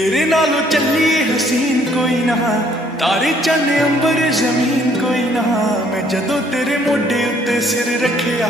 ਤੇਰੇ ਨਾਲੋਂ ਚੱਲੀ ਹਸੀਨ ਕੋਈ ਨਾ। ਤਾਰੇ ਚੰਨ ਅੰਬਰ ਜ਼ਮੀਨ ਕੋਈ ਨਾ। ਮੈਂ ਜਦੋਂ ਤੇਰੇ ਮੋਢੇ ਉੱਤੇ ਸਿਰ ਰੱਖਿਆ,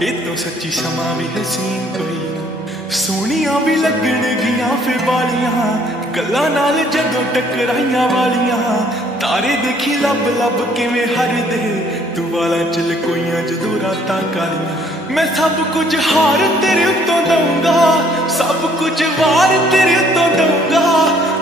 ਇਹ ਤੋਂ ਸੱਚੀ ਸਮਾਂ ਵੀ ਹਸੀਨ ਕੋਈ ਨਾ। ਸੋਹਣੀਆਂ ਵੀ ਲੱਗਣਗੀਆਂ ਫੇ ਵਾਲੀਆਂ ਗੱਲਾਂ ਨਾਲ ਜਦੋਂ ਟਕਰਾਈਆਂ ਵਾਲੀਆਂ। ਤਾਰੇ ਦੇਖੀ ਲੱਭ ਲੱਭ ਕਿਵੇਂ ਹਰਦੇ। ਤੂੰ ਵਾਲਾ ਚਲ ਕੋਈਆਂ ਜਦੋਂ ਰਾਤਾਂ ਕਾਲੀਆਂ। ਮੈਂ ਸਭ ਕੁਝ ਹਾਰ ਤੇਰੇ ਉੱਤੋਂ ਦਊਂਗਾ। ਸਭ ਕੁਝ ਵਾਰ ਤੇਰੇ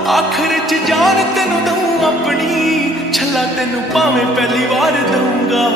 ਆਖਰ ਚ ਜਾਨ ਤੈਨੂੰ ਦਊਂ ਆਪਣੀ, ਛੱਲਾ ਤੈਨੂੰ ਭਾਵੇਂ ਪਹਿਲੀ ਵਾਰ ਦਊਂਗਾ।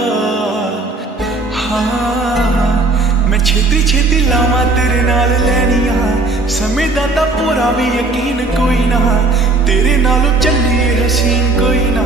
ਹਾਂ, ਮੈਂ ਛੇਤੀ ਛੇਤੀ ਲਾਵਾਂ ਤੇਰੇ ਨਾਲ ਲੈਣੀਆਂ। ਸਮੇਂ ਦਾ ਤਾਂ ਪੂਰਾ ਵੀ ਯਕੀਨ ਕੋਈ ਨਾ। ਤੇਰੇ ਨਾਲੋਂ ਚੱਲੀਏ ਹਸੀਨ ਕੋਈ ਨਾ।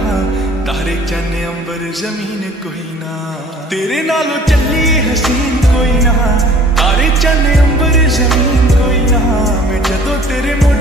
ਤਾਰੇ ਚੰਨ, ਅੰਬਰ, ਜ਼ਮੀਨ ਕੋਈ ਨਾ। ਤੇਰੇ ਨਾਲੋਂ ਚੱਲੀਏ ਹਸੀਨ ਕੋਈ ਨਾ। ਤਾਰੇ ਚੰਨ, ਅੰਬਰ, ਜ਼ਮੀਨ ਕੋਈ ਨਾ। ਮੈਂ ਜਦੋਂ ਤੇਰੇ ਮੋਢੇ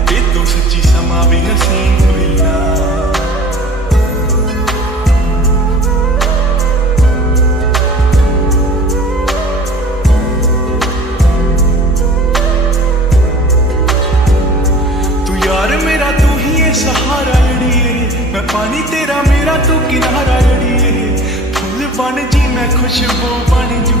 ਸਹਾਰਾ ਏ ਮੈਂ ਪਾਣੀ ਤੇਰਾ ਮੇਰਾ ਤੂੰ ਕਿਨਾਰਾ ਏ ਫੁੱਲ ਬਣ ਜੀ, ਮੈਂ ਖੁਸ਼ਬੂ ਬਣ ਜੂ।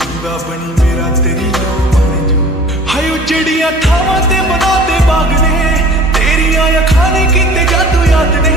ਦੀਵਾ ਬਣੀ ਮੇਰਾ ਤੇਰੀ ਲੋ ਬਣ ਜੂ। ਹਾਏ ਉਜੜੀਆਂ ਥਾਵਾਂ ਤੇ ਬਣਾਤੇ ਬਾਗ ਨੇ, ਤੇਰੀਆਂ ਅੱਖਾਂ ਨੇ ਕੀਤੇ ਜਾਦੂ ਯਾਦ ਨੇ।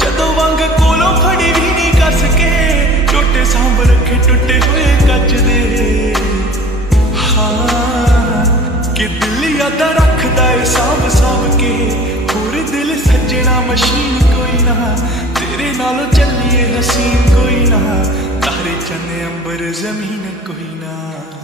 ਜਦੋਂ ਵਾਂਗ ਕੋਲੋਂ ਫੜੀ ਵੀ ਨਹੀਂ ਕਰ ਸਕੇ ਟੁੱਟੇ ਸਾਂਭ ਰੱਖੇ ਟੁੱਟੇ ਹੋਏ ਕੱਚ ਦੇ। ਹਾਂ, ਕਿ ਦਿਲ ਯਾਦਾਂ ਰੱਖਦਾ ਏ ਸਾਂਭ ਸਾਂਭ ਕੇ। ਸੱਜਣਾ ਮਸ਼ੀਨ ਕੋਈ ਨਾ, ਤੇਰੇ ਨਾਲ ਚੱਲੀਏ ਹਸੀਨ ਕੋਈ ਨਾ, ਤਾਰੇ ਚੰਨ ਅੰਬਰ ਜ਼ਮੀਨ ਕੋਈ ਨਾ।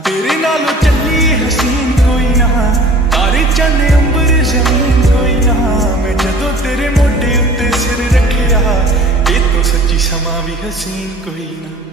ਤੇਰੇ ਨਾਲ ਚੱਲੀਏ ਹਸੀਨ ਕੋਈ ਨਾ, ਤਾਰੇ ਚੰਨ ਅੰਬਰ ਜ਼ਮੀਨ ਕੋਈ ਨਾ। ਮੈਂ ਜਦੋਂ ਤੇਰੇ ਮੋਢੇ ਉੱਤੇ ਸਿਰ ਰੱਖਿਆ, ਇਹ ਤੋਂ ਸੱਚੀ ਸਮਾਂ ਵੀ ਹਸੀਨ ਕੋਈ ਨਾ।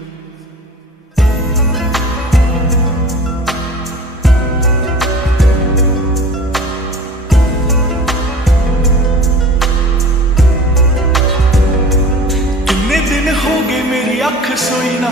ਅੱਖ ਸੋਈ ਨਾ,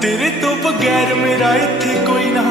ਤੇਰੇ ਤੋਂ ਬਗੈਰ ਮੇਰਾ ਇੱਥੇ ਕੋਈ ਨਾ।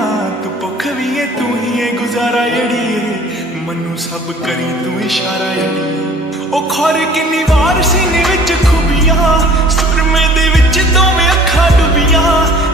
ਤੂੰ ਭੁੱਖ ਵੀ ਏ, ਤੂੰ ਹੀ ਏ ਗੁਜ਼ਾਰਾ ਏੜੀਏ ਮੈਨੂੰ ਸਭ ਕਰੀ, ਤੂੰ ਇਸ਼ਾਰਾ ਏੜੀਏ ਉਹ ਖੋਰ ਕਿੰਨੀ ਵਾਰ ਸੀਨੇ ਵਿੱਚ ਖੂਬੀਆਂ ਸੁਰਮੇ ਦੇ ਵਿੱਚ ਦੋਵੇਂ ਅੱਖਾਂ ਡੁੱਬੀਆਂ।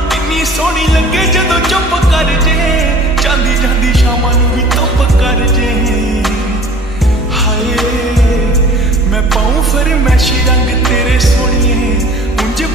ਕਿੰਨੀ ਸੋਹਣੀ ਲੱਗੇ ਜਦੋਂ ਚੁੱਪ ਕਰ ਜੇ, ਜਾਂਦੀ ਜਾਂਦੀ ਸ਼ਾਮਾਂ ਨੂੰ ਵੀ ਧੁੱਪ ਕਰ ਜੇ। ਹਾਏ, ਮੈਂ ਪਾਉਂ ਫਰਮੈਸ਼ੀ ਰੰਗ ਤੇਰੇ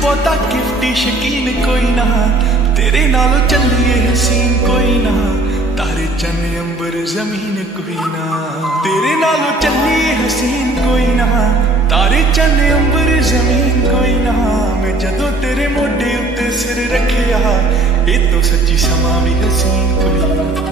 ਬਹੁਤਾ ਗਿਫਟੀ ਸ਼ਕੀਨ ਕੋਈ ਨਾ। ਤੇਰੇ ਨਾਲੋਂ ਚੱਲੀਏ ਹਸੀਨ ਕੋਈ ਨਾ। ਤਾਰੇ ਚੰਨ ਅੰਬਰ ਜ਼ਮੀਨ ਕੋਈ ਨਾ। ਤੇਰੇ ਨਾਲੋਂ ਚੱਲੀਏ ਹਸੀਨ ਕੋਈ ਨਾ। ਤਾਰੇ ਚੰਨ ਅੰਬਰ ਜ਼ਮੀਨ ਕੋਈ ਨਾ। ਮੈਂ ਜਦੋਂ ਤੇਰੇ ਮੋਢੇ ਉੱਤੇ ਸਿਰ ਰੱਖਿਆ, ਇਹ ਤੋਂ ਸੱਚੀ ਸਮਾਂ ਵੀ ਹਸੀਨ ਕੋਈ ਨਾ।